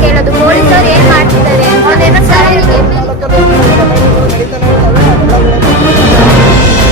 ಕೇಳೋದು ಪೊಲೀಸರು ಏನ್ ಮಾಡ್ತಿದ್ದಾರೆ ಮೊನ್ನೆ ಸಾರಿಗೆ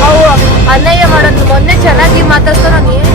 ಅವು ಅನ್ಯಾಯ ಮಾಡೋದು ಮೊನ್ನೆ ಚೆನ್ನಾಗಿ ಮಾತಾಡ್ತಾ ನಾನು ಏನು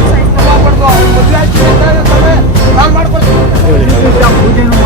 ಪೂಜೆನೂ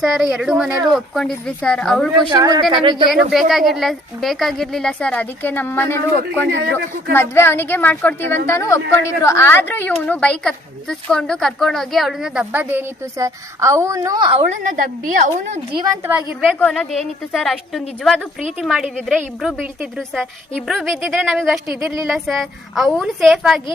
ಸರ್ ಎರಡು ಮನೇಲೂ ಒಪ್ಕೊಂಡಿದ್ವಿ ಸರ್. ಅವಳು ಖುಷಿ ಮುಂದೆ ನಮಗೆ ಏನು ಬೇಕಾಗಿರ್ಲ ಬೇಕಾಗಿರ್ಲಿಲ್ಲ ಸರ್. ಅದಕ್ಕೆ ನಮ್ಮ ಮನೇಲೂ ಒಪ್ಕೊಂಡಿದ್ರು. ಮದ್ವೆ ಅವನಿಗೆ ಮಾಡ್ಕೊಡ್ತೀವಿ ಅಂತಾನು ಒಪ್ಕೊಂಡಿದ್ರು. ಆದ್ರೂ ಇವನು ಬೈಕ್ ಹತ್ತಿಸ್ಕೊಂಡು ಕರ್ಕೊಂಡೋಗಿ ಅವಳನ್ನ ದಬ್ಬದೇನಿತ್ತು ಸರ್. ಅವನು ಅವಳನ್ನ ದಬ್ಬಿ ಅವನು ಜೀವಂತವಾಗಿರ್ಬೇಕು ಅನ್ನೋದೇನಿತ್ತು ಸರ್. ಅಷ್ಟು ನಿಜವಾದ ಪ್ರೀತಿ ಮಾಡಿದಿದ್ರೆ ಇಬ್ರು ಬೀಳ್ತಿದ್ರು ಸರ್. ಇಬ್ರು ಬಿದ್ದಿದ್ರೆ ನಮಗೆ ಅಷ್ಟು ಇದಿರ್ಲಿಲ್ಲ ಸರ್. ಅವನು ಸೇಫ್ ಆಗಿ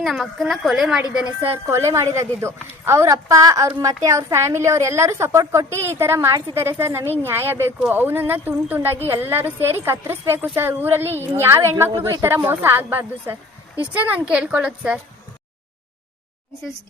ನಮ್ಮ ಅಕ್ಕನ ಕೊಲೆ ಮಾಡಿದ್ದಾನೆ ಸರ್. ಕೊಲೆ ಮಾಡಿರೋದಿದ್ದು ಅವ್ರ ಅಪ್ಪ ಅವ್ರ ಮತ್ತೆ ಅವ್ರ ಫ್ಯಾಮಿಲಿ ಅವ್ರೆಲ್ಲರೂ ಸಪೋರ್ಟ್ ಕೊಟ್ಟು ಈ ತರ ಮಾಡ್ತಿದ್ದಾರೆ ಸರ್ ನಮಗೆ ನ್ಯಾಯ ಬೇಕು. ಅವನನ್ನ ತುಂಡು ತುಂಡಾಗಿ ಎಲ್ಲರೂ ಸೇರಿ ಕತ್ತರಿಸ್ಬೇಕು ಸರ್. ಊರಲ್ಲಿ ಯಾವ ಹೆಣ್ಮಕ್ಳಿಗೂ ಈ ತರ ಮೋಸ ಆಗ್ಬಾರ್ದು ಸರ್. ಇಷ್ಟೇ ನಾನು ಕೇಳ್ಕೊಳ್ಳೋದು sir.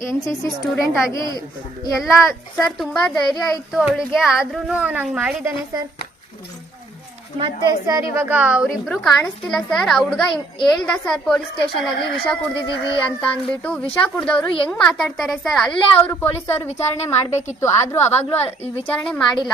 N C C student ಆಗಿ ಎಲ್ಲ ಸರ್ ತುಂಬಾ ಧೈರ್ಯ ಇತ್ತು ಅವಳಿಗೆ. ಆದ್ರೂ ನಂಗೆ ಮಾಡಿದ್ದಾನೆ ಸರ್. ಮತ್ತೆ ಸರ್ ಇವಾಗ ಅವರಿಬ್ರು ಕಾಣಿಸ್ತಿಲ್ಲ ಸರ್. ಆ ಹುಡ್ಗ ಹೇಳ್ದ ಸರ್ ಪೊಲೀಸ್ ಸ್ಟೇಷನ್ ಅಲ್ಲಿ ವಿಷ ಕುಡ್ದಿದೀವಿ ಅಂತ ಅಂದ್ಬಿಟ್ಟು ವಿಷ ಕುಡ್ದವ್ರು ಹೆಂಗ್ ಮಾತಾಡ್ತಾರೆ ಸರ್? ಅಲ್ಲೇ ಅವರು ಪೊಲೀಸರು ವಿಚಾರಣೆ ಮಾಡ್ಬೇಕಿತ್ತು. ಆದ್ರೂ ಅವಾಗ್ಲೂ ವಿಚಾರಣೆ ಮಾಡಿಲ್ಲ.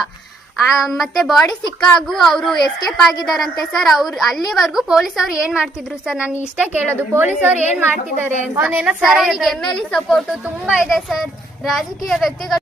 ಮತ್ತೆ ಬಾಡಿ ಸಿಕ್ಕಾಗೂ ಅವರು ಎಸ್ಕೇಪ್ ಆಗಿದಾರಂತೆ ಸರ್. ಅವ್ರು ಅಲ್ಲಿವರೆಗೂ ಪೊಲೀಸ್ ಅವ್ರು ಏನ್ ಮಾಡ್ತಿದ್ರು ಸರ್? ನಾನು ಇಷ್ಟೇ ಕೇಳೋದು. ಪೊಲೀಸ್ ಅವ್ರು ಏನ್ ಮಾಡ್ತಿದ್ದಾರೆ ಅಂತ. ಸರ್ ಅವ್ರಿಗೆ ಎಂ ಎಲ್ ಸಪೋರ್ಟ್ ತುಂಬಾ ಇದೆ ಸರ್. ರಾಜಕೀಯ ವ್ಯಕ್ತಿಗಳು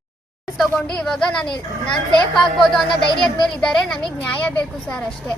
ತಗೊಂಡು ಇವಾಗ ನಾನು ನಾನು ಸೇಫ್ ಆಗ್ಬೋದು ಅನ್ನೋ ಧೈರ್ಯದ ಮೇಲೆ ಇದ್ದಾರೆ ನಮಗೆ ನ್ಯಾಯ ಬೇಕು ಸರ್ ಅಷ್ಟೇ.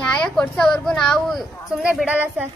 ನ್ಯಾಯ ಕೊಡ್ಸೋವರೆಗೂ ನಾವು ಸುಮ್ಮನೆ ಬಿಡಲ್ಲ ಸರ್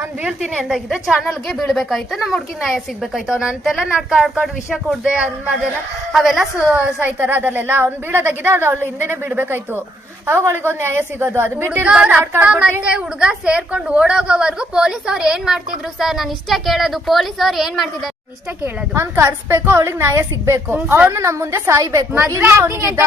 ಅವ್ನು ಬೀಳ್ತೀನಿ ಅಂದಾಗಿದ್ರೆ ಚಾನಲ್ಗೆ ಬೀಳ್ಬೇಕಾಯ್ತು ನಮ್ಮ ಹುಡುಗಿ ನ್ಯಾಯ ಸಿಗ್ಬೇಕಾಯ್ತು. ಅವ್ನು ಅಂತೆಲ್ಲ ನಾಟಕ ಆಡ್ಕೊಂಡು ವಿಷ ಕೊಡ್ದೆ ಅನ್ಮಾದೇನ ಅವೆಲ್ಲ ಸಾಯ್ತಾರ ಅದಲ್ಲೆಲ್ಲ ಅವ್ನು ಬೀಳೋದಾಗಿದೆ ಅದು ಅವ್ಳು ಹಿಂದೆನೆ ಬೀಳ್ಬೇಕಾಯ್ತು. ಅವಾಗ ಅವಳಿಗೆ ಒಂದು ನ್ಯಾಯ ಸಿಗೋದು ಅದು ಬಿಟ್ಟಿಲ್ಲ ಹುಡ್ಗ, ಸೇರ್ಕೊಂಡು ಓಡೋಗೋವರೆಗೂ ಪೊಲೀಸ್ ಅವ್ರು ಏನ್ ಮಾಡ್ತಿದ್ರು ಸರ್ ನಾನು ಇಷ್ಟ ಕೇಳೋದು ಪೊಲೀಸ್ ಅವ್ರು ಏನ್ ಮಾಡ್ತಿದ್ದಾರೆ? ಇಷ್ಟೇ ಕೇಳೋದು. ಅವ್ನ್ ಕರ್ಸ್ಬೇಕು ಅವಳಿಗೆ ನ್ಯಾಯ ಸಿಗ್ಬೇಕು. ಅವ್ನು ನಮ್ಮ ಮುಂದೆ ಸಾಯ್ಬೇಕು. ಮದ್ವೆ ಆಗ್ತೀನಿ ಅಂತ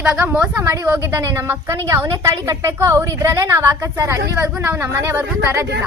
ಇವಾಗ ಮೋಸ ಮಾಡಿ ಹೋಗಿದ್ದಾನೆ. ನಮ್ಮ ಅಕ್ಕನಿಗೆ ಅವನೇ ತಾಳಿ ಕಟ್ಬೇಕು. ಅವ್ರ ಇದ್ರಲ್ಲೇ ನಾವ್ ಹಾಕದ್ ಸರ್. ಅಲ್ಲಿವರೆಗೂ ನಾವು ನಮ್ಮನೆವರೆಗೂ ತರೋದಿಲ್ಲ.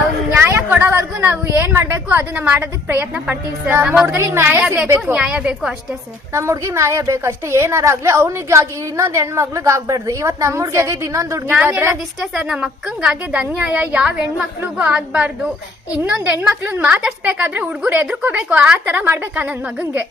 ಅವ್ನ್ ನ್ಯಾಯ ಕೊಡೋವರೆಗೂ ನಾವು ಏನ್ ಮಾಡ್ಬೇಕು? ಅದನ್ನ ಮಾಡೋದಕ್ಕೆ ಪ್ರಯತ್ನ ಪಡ್ತೀವಿ ಸರ್. ನಮ್ಮ ಹುಡುಗನಿಗೆ ನ್ಯಾಯ ಬೇಕು ನ್ಯಾಯ ಬೇಕು ಅಷ್ಟೇ ಸರ್. ನಮ್ಮ ಹುಡುಗಿ ನ್ಯಾಯ ಬೇಕು ಅಷ್ಟೇ. ಏನಾರಾಗ್ಲಿ ಅವನಿಗೆ ಆಗಿ ಇನ್ನೊಂದ್ ಹೆಣ್ಮಕ್ಳಿಗೆ ಆಗ್ಬಾರ್ದು. ಇವತ್ ನಮ್ಮ ಹುಡುಗಿ ಇನ್ನೊಂದು ಹುಡುಗಿ ನಾನು ಸರ್. ನಮ್ಮ ಅಕ್ಕಂಗಾಗಿದ್ದ ಅನ್ಯಾಯ. ಯಾವ ಹೆಣ್ಮಕ್ಳಿಗೂ ಆಗ್ಬಾರ್ದು. ಇನ್ನೊಂದ್ ಹೆಣ್ಮಕ್ಳನ್ನ ಮಾತಾಡ್ಸ್ಬೇಕಾದ್ರೆ ಹುಡುಗರು ಎದುರ್ಕೋಬೇಕು ಆ ತರ ಮಾಡ್ಬೇಕಾ ನನ್ ಮಗಂಗೆ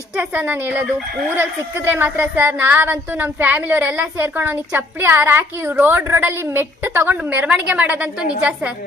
ಇಷ್ಟೇ ಸರ್ ನಾನು ಹೇಳೋದು. ಊರಲ್ಲಿ ಸಿಕ್ಕಿದ್ರೆ ಮಾತ್ರ ಸರ್, ನಾವಂತೂ ನಮ್ಮ ಫ್ಯಾಮಿಲಿ ಅವರೆಲ್ಲ ಸೇರ್ಕೊಂಡು ಅವ್ನಿಗೆ ಚಪ್ಪಲಿ ಹಾರ ಹಾಕಿ ರೋಡ್ ರೋಡಲ್ಲಿ ಮೆಟ್ಟು ತಗೊಂಡು ಮೆರವಣಿಗೆ ಮಾಡೋದಂತೂ ನಿಜ ಸರ್.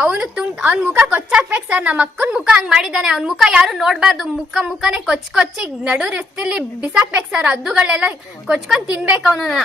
ಅವನು ತುಂ ಅವ್ನ ಮುಖ ಕೊಚ್ಚಾಕ್ಬೇಕು ಸರ್. ನಮ್ಮ ಅಕ್ಕನ ಮುಖ ಹಂಗೆ ಮಾಡಿದ್ದಾನೆ. ಅವ್ನ ಮುಖ ಯಾರು ನೋಡಬಾರ್ದು. ಮುಖ ಮುಖನೇ ಕೊಚ್ಚಿ ಕೊಚ್ಚಿ ನಡು ರಸ್ತೆಯಲ್ಲಿ ಬಿಸಾಕ್ಬೇಕು ಸರ್. ಹದ್ದುಗಳೆಲ್ಲ ಕೊಚ್ಕೊಂಡು ತಿನ್ಬೇಕು ಅವನನ್ನ.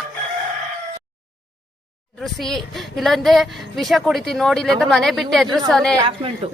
ಎದುರಿಸಿ ಇಲ್ಲಂದ್ರೆ ವಿಷ ಕುಡಿತೀನಿ ನೋಡಿಲ್ಲ ಅಂತ ಮನೆ ಬಿಟ್ಟು ಎದುರಿಸೋನೆ.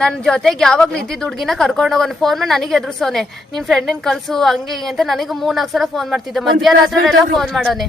ನನ್ನ ಜೊತೆಗೆ ಯಾವಾಗ್ಲೂ ಇದ್ದಿದ್ದ ಹುಡುಗಿನ ಕರ್ಕೊಂಡು ಹೋಗೋನು ಫೋನ್ ಮಾಡಿ ನನಗೆ ಎದುರಿಸೋನೆ. ನಿಮ್ ಫ್ರೆಂಡಿನ ಕಲ್ಸು ಹಂಗೆ ಹಿಂಗೆ ಅಂತ ನನಗೆ ಮೂರ್ನಾಲ್ಕು ಸಲ ಫೋನ್ ಮಾಡ್ತಿದ್ದೆ. ಮಧ್ಯಾಹ್ನ ಫೋನ್ ಮಾಡೋನೆ.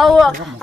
ಅವು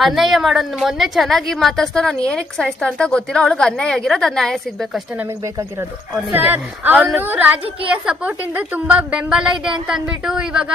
ಅನ್ಯಾಯ ಮಾಡೋನ್ ಮೊನ್ನೆ ಚೆನ್ನಾಗಿ ಮಾತಾಡ್ಸ್ತಾ ನಾನು ಏನಕ್ಕೆ ಸಾಯಿಸ್ತಾ ಅಂತ ಗೊತ್ತಿಲ್ಲ. ಅವಳಿಗೆ ಅನ್ಯಾಯ ಆಗಿರೋದು ಅದು ನ್ಯಾಯ ಸಿಗ್ಬೇಕಷ್ಟೇ ನಮಗೆ ಬೇಕಾಗಿರೋದು. ಅವನಿಗೆ. ಅವನು ರಾಜಕೀಯ ಸಪೋರ್ಟ್ ಇಂದ ತುಂಬಾ ಬೆಂಬಲ ಇದೆ ಅಂತ ಅಂದ್ಬಿಟ್ಟು ಇವಾಗ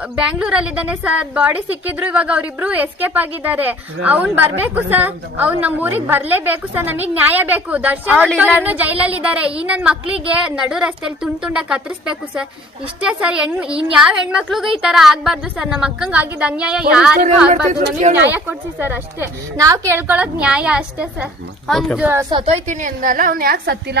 ಬ್ಯಾಂಗ್ಳೂರಲ್ಲಿ ಇದ್ದಾನೆ ಸರ್ ಬಾಡಿ ಸಿಕ್ಕಿದ್ರು ಇವಾಗ ಅವರಿಬ್ರು ಎಸ್ಕೇಪ್ ಆಗಿದ್ದಾರೆ. ಅವ್ನ್ ಬರ್ಬೇಕು ಸರ್ ಅವ್ನ್ ನಮ್ ಊರಿಗೆ ಬರ್ಲೇಬೇಕು ಸರ್ ನಮಗ್ ನ್ಯಾಯ ಬೇಕು. ದರ್ಶನ್ ಜೈಲಲ್ಲಿ ಇದ್ದಾರೆ ಈ ನನ್ ಮಕ್ಳಿಗೆ ನಡು ರಸ್ತೆಯಲ್ಲಿ ತುಂಡ್ ತುಂಡ ಕತ್ತರಿಸ್ಬೇಕು ಸರ್ ಇಷ್ಟೇ ಸರ್ ಹೆಣ್ ಇನ್ ಯಾವ ಹೆಣ್ಮಕ್ಳಿಗೂ ಈ ತರ ಆಗ್ಬಾರ್ದು ಸರ್ ನಮ್ಮ ಅಕ್ಕಂಗ್ ಆಗಿದ್ದ ಅನ್ಯಾಯ ಯಾರಿಗೂ ಆಗ್ಬಾರ್ದು. ನ್ಯಾಯ ಕೊಡ್ಸಿ ಸರ್ ಅಷ್ಟೇ. ನಾವ್ ಕೇಳ್ಕೊಳ್ಳೋದ್ ನ್ಯಾಯ ಅಷ್ಟೇ ಸರ್. ಅವ್ನ್ ಸತ್ತೋಯ್ತೀನಿ ಅಂದಲ್ಲ ಅವ್ನ್ ಯಾಕೆ ಸತ್ತಿಲ್ಲ?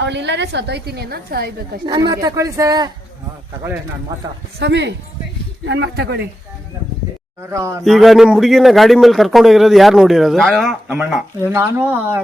ಅವಳು ಇಲ್ಲದೆ ಸತ್ತೋಯ್ತೀನಿ ಅನ್ನೋದು ಸಾಯ್ಬೇಕಷ್ಟೇ ನನ್ ಮಾತು ತಗೊಳ್ಳಿ ಸರ್. ತಗೊಳ್ಳಿ ನಾನು ಮಾತಾ. ಸ್ವಾಮಿ ನನ್ ಮಾತು ತಗೊಳ್ಳಿ. ಈಗ ನಿಮ್ ಹುಡುಗಿನ ಗಾಡಿ ಮೇಲೆ ಕರ್ಕೊಂಡು ಹೋಗಿರೋದು ಯಾರು ನೋಡಿರೋದು? ನಾನು ನಮ್ಮಣ್ಣ. ನಾನು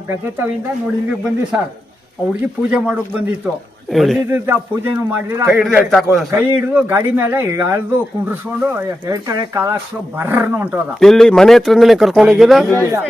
ಗದ್ದೆ ತವಿಂದ ನೋಡಿ ಇಲ್ಲಿಗೆ ಬಂದಿ ಸರ್. ಆ ಹುಡುಗಿ ಪೂಜೆ ಮಾಡೋಕ್ ಬಂದಿತ್ತು. ಬಂದಿದ್ದ ಪೂಜೆನೂ ಮಾಡ್ಲಿಲ್ಲ. ಕೈ ಹಿಡಿದು ಎತ್ತಾಕೋದ ಕೈ ಹಿಡಿದು ಗಾಡಿ ಮೇಲೆ ಎಳ್ದು ಕುಂಡ್ರಿಸ್ಕೊಂಡು ಎರಡ್ ಕಡೆ ಕಾಲಾಕ್ಸೋ ಬರ್ರನ್ನು ಹೊಂಟೋದ ಇಲ್ಲಿ ಮನೆ ಹತ್ರನೇ ಕರ್ಕೊಂಡು ಹೋಗಿದ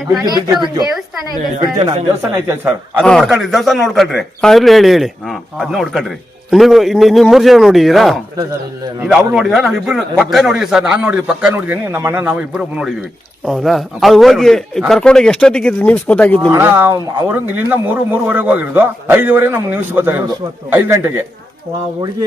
ಬಿಡ್ಜು ಬಿಡ್ಜು ಬಿಡ್ಜು ದೇವಸ್ಥಾನ ಇದೆ ಬಿಡ್ಜನ ದೇವಸ್ಥಾನ ಐತೆ ಸರ್. ಅದು ನೋಡ್ಕೊಳ್ರಿ ದೇವಸ್ಥಾನ ನೋಡ್ಕೊಳ್ರಿ ಹಾ ಇರ್ಲಿ ಹೇಳಿ ಹೇಳಿ. ಹಾ ಅದನ್ನ ನೋಡ್ಕೊಳ್ರಿ ನೀವು ನೀ- ನೀವು ಮೂರ್ ಜನ ನೋಡಿದೀರಾ? ಇದು ಅವ್ರು ನೋಡಿದ್ರ ನಾವ್ ಇಬ್ರು ಪಕ್ಕ ನೋಡಿದ್ವಿ ಸರ್ ನಾನ್ ನೋಡಿದ್ವಿ ಪಕ್ಕ ನೋಡಿದೀನಿ ನಮ್ಮ ಅಣ್ಣ ನಾವು ಇಬ್ರು ನೋಡಿದ್ವಿ. ಹೌದಾ? ಅದು ಹೋಗಿ ಕರ್ಕೊಂಡೋಗಿ ಎಷ್ಟೊತ್ತಿಗೆ ನ್ಯೂಸ್ ಗೊತ್ತಾಗಿದ್ದು ನಿಮ್ಗೆ? ಅವರು ಇಲ್ಲಿಂದ ಮೂರು ಮೂರುವರೆಗೆ ಹೋಗಿರೋದು ಐದುವರೆಗೆ ನಮ್ಗೆ ನ್ಯೂಸ್ ಗೊತ್ತಾಗಿರೋದು ಐದು ಗಂಟೆಗೆ. ಹುಡುಗಿ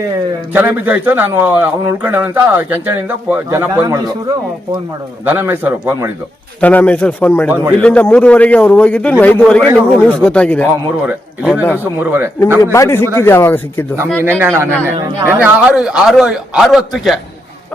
ಚೆನ್ನಾಗಿ ಬಿದ್ದಾಯ್ತು ನಾನು ಅವ್ನು ಉಳ್ಕೊಂಡವಂತ ಕೆಂಚಣಿಯಿಂದ ಜನ ಫೋನ್ ಮಾಡಿದ್ರು. ಫೋನ್ ಮಾಡೋದು ದನ ಮೇಸರು ಫೋನ್ ಮಾಡಿದ್ದು. ದನ ಮೇಸರ್ ಫೋನ್ ಮಾಡಿದ್ರು. ಇಲ್ಲಿಂದ ಮೂರುವರೆಗೆ ಅವ್ರು ಹೋಗಿದ್ದು ನೀವು ಐದುವರೆಗೆ ನಿಮ್ಗೆ ನ್ಯೂಸ್ ಗೊತ್ತಾಗಿದೆ. ಹಾ, ಮೂರುವರೆ. ಇಲ್ಲಿಂದ ನ್ಯೂಸ್ ಮೂರುವರೆ. ನಿಮ್ಗೆ ಬಾಡಿ ಸಿಕ್ಕಿದ್ದು ಯಾವಾಗ ಸಿಕ್ಕಿದ್ದು? ನಮ್ಗೆ ನೆನ್ನೆ ಅಣ್ಣ ನೆನ್ನೆ ನೆನ್ನೆ. ಆರು ಆರು ಆರು ಹತ್ತಕ್ಕೆ.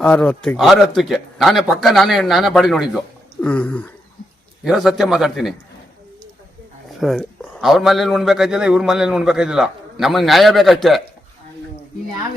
ಆರು ಹೊತ್ತಿಗೆ ಆರು ಹತ್ತಕ್ಕೆ. ನಾನೇ ಪಕ್ಕ ನಾನೇ ನಾನೇ ಬಾಡಿ ನೋಡಿದ್ದು. ಹ್ಮ್ ಹ್ಮ್. ಇರೋ ಸತ್ಯ ಮಾತಾಡ್ತೀನಿ. ಸರಿ. ಅವ್ರ ಮನೇಲಿ ಉಣ್ಬೇಕಾಯ್ತಿಲ್ಲ ಇವ್ರ ಮನೇಲಿ ಉಣ್ಬೇಕಾಯ್ತಿಲ್ಲ ನಮಗೆ ನ್ಯಾಯ ಬೇಕಷ್ಟೇ.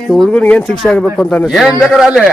ಹುಡುಗನಿಗೆ ಏನ್ ಶಿಕ್ಷೆ ಆಗಬೇಕು ಅಂತ ಅನಿಸ್ತು ಏನ್ ಬೇಕಾದ್ರೆ ಅಲ್ಲಿ.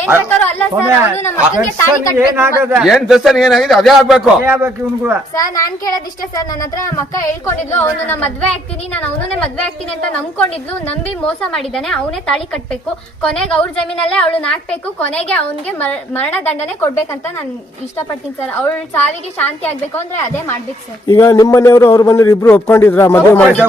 ಏನ್ ಬೇಕಾದ್ರೂ ಅಲ್ಲ ಸರ್ ಅದು ನಮ್ಮ ಮಗನಿಗೆ ತಾಳಿ ಕಟ್ಬೇಕು. ಏನಾಗದ ಏನ್ ದರ್ಶನ ಏನಾಗಿದೆ? ಅದೇ ಆಗ್ಬೇಕು. ಆಗ್ಬೇಕು ಇವನ್ಗೂ ಸರ್ ನಾನ್ ಕೇಳೋದಿಷ್ಟೇ ಸರ್ ನನ್ನ ಹತ್ರ ನಮ್ಮ ಅಕ್ಕ ಹೇಳ್ಕೊಂಡಿದ್ಲು ಅವನು ನಮ್ಮ ಮದ್ವೆ ಆಗ್ತೀನಿ ನಾನು ಅವನೇ ಮದ್ವೆ ಆಗ್ತೀನಿ ಅಂತ ನಂಬ್ಕೊಂಡಿದ್ಲು ನಂಬಿ ಮೋಸ ಮಾಡಿದಾನೆ ಅವನೇ ತಾಳಿ ಕಟ್ಬೇಕು. ಕೊನೆಗೆ ಅವ್ರ ಜಮೀನಲ್ಲೇ ಅವಳನ್ನ ಹಾಕ್ಬೇಕು ಕೊನೆಗೆ ಅವನ್ಗೆ ಮರಣ ದಂಡನೆ ಕೊಡ್ಬೇಕಂತ ನಾನು ಇಷ್ಟಪಡ್ತೀನಿ ಸರ್. ಅವಳ ಸಾವಿಗೆ ಶಾಂತಿ ಆಗ್ಬೇಕು ಅಂದ್ರೆ ಅದೇ ಮಾಡ್ಬೇಕು ಸರ್. ಈಗ ನಿಮ್ಮ ಮನೆಯವರು ಅವ್ರ ಮನೆಯವರು ಇಬ್ರು ಒಪ್ಕೊಂಡಿದ್ರ? ಮದುವೆ ಮಾಡಿ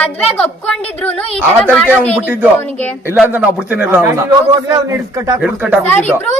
ಮದ್ವೆಗ್ ಒಪ್ಕೊಂಡಿದ್ರು ಈ ತರ ತರಕ್ಕೆ ಅವ್ನು ಮಾಡೋದೇನಿತ್ತು ಬಿಟ್ಟಿದ್ದು. ಅವನಿಗೆ? ಇಲ್ಲ ಅಂತ ನಾವು ಬಿಡ್ತೀನಿ ಅವನ್ನ ಸರ್ ಇಬ್ರು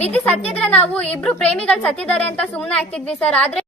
ಬಿದ್ದು ಸತ್ತಿದ್ರೆ ನಾವು ಇಬ್ರು ಪ್ರೇಮಿಗಳು ಸತ್ತಿದ್ದಾರೆ ಅಂತ ಸುಮ್ನೆ ಆಗ್ತಿದ್ವಿ ಸರ್. ಆದ್ರೆ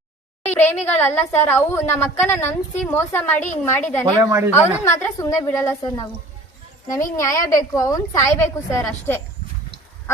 ಪ್ರೇಮಿಗಳಲ್ಲ ಸರ್. ಅವು ನಮ್ಮ ಅಕ್ಕನ ನಂಬಿಸಿ ಮೋಸ ಮಾಡಿ ಹಿಂಗ್ ಮಾಡಿದಾನೆ ಅವ್ರನ್ನ ಮಾಡಿದಾನೆ. ಅವನನ್ನ ಮಾತ್ರ ಸುಮ್ನೆ ಬಿಡಲ್ಲ ಸರ್ ನಾವು. ನಮಗ್ ನ್ಯಾಯ ಬೇಕು. ಅವನ್ ಸಾಯ್ಬೇಕು ಸರ್ ಅಷ್ಟೇ.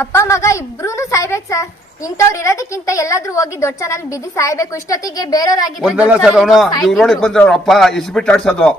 ಅಪ್ಪ ಮಗ ಇಬ್ರೂನು ಸಾಯ್ಬೇಕು ಸರ್. ಇಂಥವ್ರು ಇರೋದಕ್ಕಿಂತ ಎಲ್ಲಾದ್ರೂ ಹೋಗಿ ದೊಡ್ಡ ಚಾನಲ್ ಬಿದ್ದು ಸಾಯ್ಬೇಕು. ಇಷ್ಟೊತ್ತಿಗೆ ಬೇರೆಯವ್ರಾಗಿದ್ರೆ ಒಂದಲ್ಲ ಸರ್ ಅವನು ಇವ್ ರೋಡಿಗೆ ಬಂದ್ರೆ ಅವ್ರ ಅಪ್ಪ ಇಸ್ಬಿಟ್ಟು ಆಡ್ಸೋದು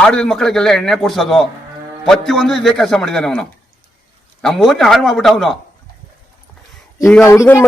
ಆಡಿದ ಮಕ್ಕಳಿಗೆಲ್ಲ ಎಣ್ಣೆ ಕೊಡ್ಸೋದು. ಪ್ರತಿ ಒಂದು ಇದೇ ಕೆಲಸ ಮಾಡಿದಾನೆ ಅವನು. ನಮ್ಮ ಊರ್ನ ಹಾಳು ಮಾಡ್ಬಿಟ್ಟ ಅವನು. ಈಗ ಹುಡುಗನ್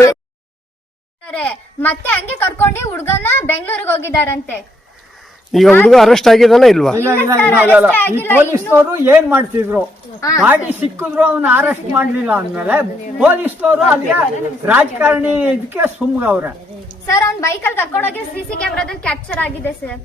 ಮತ್ತೆ ಹಂಗೆ ಕರ್ಕೊಂಡು ಹುಡುಗನ ಬೆಂಗಳೂರಿಗೆ ಹೋಗಿದಾರಂತೆ ಈಗ ಹುಡುಗ ಅರೆಸ್ಟ್ ಆಗಿದಾನ ಇಲ್ವಾ? ಇಲ್ಲ ಇಲ್ಲ ಸರ್, ಇಲ್ಲ ಅರೆಸ್ಟ್ ಈ ಪೊಲೀಸ್ನವರು ಏನ್ ಮಾಡ್ತಿದ್ರು? ಗಾಡಿ ಸಿಕ್ಕಿದ್ರು ಅವನ ಅರೆಸ್ಟ್ ಮಾಡ್ಲಿಲ್ಲ ಅಂದ್ಮೇಲೆ ಪೊಲೀಸ್ನವರು ಅಲ್ಲಿ ರಾಜಕಾರಣಿ ಇದಕ್ಕೆ ಅವ್ರ. ಸರ್ ಅವ್ನ್ ಬೈಕಲ್ಲಿ ಕರ್ಕೊಂಡೋಗಿ ಸಿಸಿ ಸಿ ಕ್ಯಾಮ್ರಾದಲ್ಲಿ ಕ್ಯಾಪ್ಚರ್ ಆಗಿದೆ ಸರ್.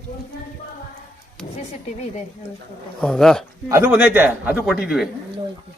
ಹೌದಾ? ಅದು ಬಂದೈತೆ ಅದು ಕೊಟ್ಟಿದ್ದೀವಿ.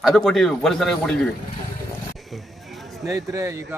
ಅದು ಕೊಟ್ಟಿದ್ವಿ ಪೊಲೀಸರಿಗೆ ಕೊಟ್ಟಿದ್ದೀವಿ. ಸ್ನೇಹಿತರೆ ಈಗ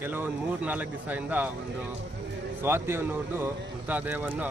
ಕೆಲವೊಂದು ಮೂರು ನಾಲ್ಕು ದಿವಸದಿಂದ ಒಂದು ಸ್ವಾತಿ ಅನ್ನೋರ್ದು ಮೃತದೇಹವನ್ನು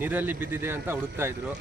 ನೀರಲ್ಲಿ ಬಿದ್ದಿದೆ ಅಂತ ಹುಡುಕ್ತಾ ಇದ್ರು.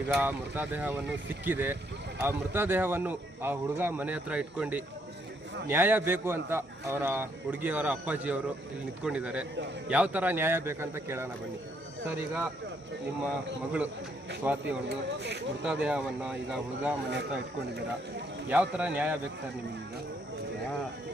ಈಗ ಮೃತದೇಹವನ್ನು ಸಿಕ್ಕಿದೆ. ಆ ಮೃತದೇಹವನ್ನು ಆ ಹುಡುಗ ಮನೆ ಹತ್ರ ಇಟ್ಕೊಂಡು ನ್ಯಾಯ ಬೇಕು ಅಂತ ಅವರ ಹುಡುಗಿಯವರ ಅಪ್ಪಾಜಿಯವರು ಇಲ್ಲಿ ನಿಂತ್ಕೊಂಡಿದ್ದಾರೆ. ಯಾವ ಥರ ನ್ಯಾಯ ಬೇಕಂತ ಕೇಳೋಣ ಬನ್ನಿ. ಸರ್ ಈಗ ನಿಮ್ಮ ಮಗಳು ಸ್ವಾತಿ ಅವ್ರದ್ದು ಮೃತದೇಹವನ್ನು ಈಗ ಹುಡುಗ ಮನೆ ಹತ್ರ ಇಟ್ಕೊಂಡಿದ್ದೀರಾ? ಯಾವ ಥರ ನ್ಯಾಯ ಬೇಕು ಸರ್ ನಿಮಗೀಗ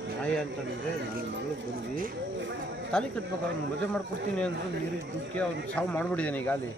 ನ್ಯಾಯ ಅಂತಂದರೆ ನನ್ನ ಮಗಳು ಬಂದು ತಾಲಿ ಕಟ್ಬೇಕು ಅವ್ನು ಮದುವೆ ಮಾಡ್ಕೊಡ್ತೀನಿ ಅಂದ್ರು ನೀರಿಗೆ ದುಃಖಿ ಅವ್ನು ಸಾವು ಮಾಡ್ಬಿಟ್ಟಿದ್ದಾನೆ ಈಗ ಅಲ್ಲಿ.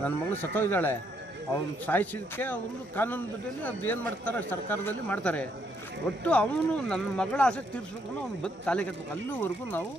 ನನ್ನ ಮಗಳು ಸತ್ತೋಗಿದ್ದಾಳೆ. ಅವ್ನು ಸಾಯಿಸಿದಕ್ಕೆ ಅವನು ಕಾನೂನು ಬಡ್ಡಿಯಲ್ಲಿ ಅದು ಏನು ಮಾಡ್ತಾರೆ ಸರ್ಕಾರದಲ್ಲಿ ಮಾಡ್ತಾರೆ. ಒಟ್ಟು ಅವನು ನನ್ನ ಮಗಳ ಆಸೆ ತೀರಿಸ್ಬೇಕು ಅವ್ನು ಬಂದು ತಾಲಿ ಕಟ್ಟಬೇಕು ಅಲ್ಲಿವರೆಗೂ ನಾವು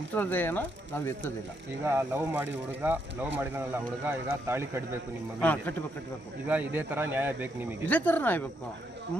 ಮೃತದೇಹನ ನಾವು ಎತ್ತೋದಿಲ್ಲ. ಈಗ ಲವ್ ಮಾಡಿ ಹುಡುಗ ಲವ್ ಮಾಡಿದನಲ್ಲ ಹುಡುಗ ಈಗ ತಾಳಿ ಕಟ್ಟಬೇಕು ನಿಮ್ಮ ಹಾಂ ಕಟ್ಟಬೇಕು ಕಟ್ಟಬೇಕು ಈಗ ಇದೇ ಥರ ನ್ಯಾಯ ಬೇಕು ನಿಮಗೆ. ಇದೇ ಥರ ನಾಯ್ಬೇಕು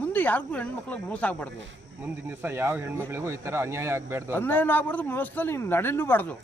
ಮುಂದೆ ಯಾರಿಗೂ ಹೆಣ್ಮಕ್ಳಿಗೆ ಮೋಸ ಆಗ್ಬಾರ್ದು. ಮುಂದಿನ ದಿವಸ ಯಾವ ಹೆಣ್ಮಗಳಿಗೂ ಈ ಥರ ಅನ್ಯಾಯ ಆಗಬಾರ್ದು ಅನ್ಯಾಯ ಆಗಬಾರ್ದು ಮೋಸದಲ್ಲಿ ಮೋಸದಲ್ಲಿ ನಡೆಯಲೂಬಾರ್ದು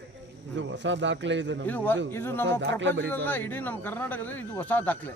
ಇದು ಹೊಸ ದಾಖಲೆ ಇದು ಇದು ವ- ಇದು ನಮ್ಮ ಪ್ರಪಂಚದಲ್ಲ ಇಡೀ ನಮ್ಮ ಕರ್ನಾಟಕದಲ್ಲಿ ಇದು ಹೊಸ ದಾಖಲೆ.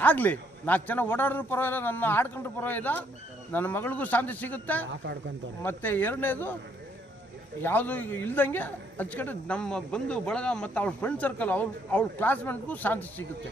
ಆಗ್ಲಿ ನಾಲ್ಕು ಜನ ಓಡಾಡಿದ್ರು ಪರವಾಗಿಲ್ಲ ನನ್ನ ಆಡ್ಕೊಂಡ್ರು ಪರವಾಗಿಲ್ಲ ನನ್ನ ಮಗಳಿಗೂ ಶಾಂತಿ ಸಿಗುತ್ತೆ. ಮತ್ತೆ ಎರಡನೇದು ಯಾವುದು ಇಲ್ದಂಗೆ ಹಚ್ಕೊಂಡು ನಮ್ಮ ಬಂಧು ಬಳಗ ಮತ್ತು ಅವ್ರ ಫ್ರೆಂಡ್ ಸರ್ಕಲ್ ಅವ್ರ ಅವ್ಳ ಕ್ಲಾಸ್ಮೆಂಟ್ಗೂ ಶಾಂತಿ ಸಿಗುತ್ತೆ.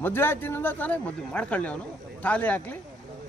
ಮದುವೆ ಆಯ್ತಿನಿಂದ ತಾನೇ ಮದುವೆ ಮಾಡ್ಕೊಳ್ಳಿ ಅವನು ತಾಲಿ ಹಾಕ್ಲಿ.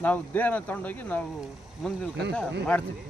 ನಾವು ದೇಹನ ತಗೊಂಡೋಗಿ ನಾವು ಮುಂದಿನ ಕಥೆ ಮಾಡ್ತೀವಿ.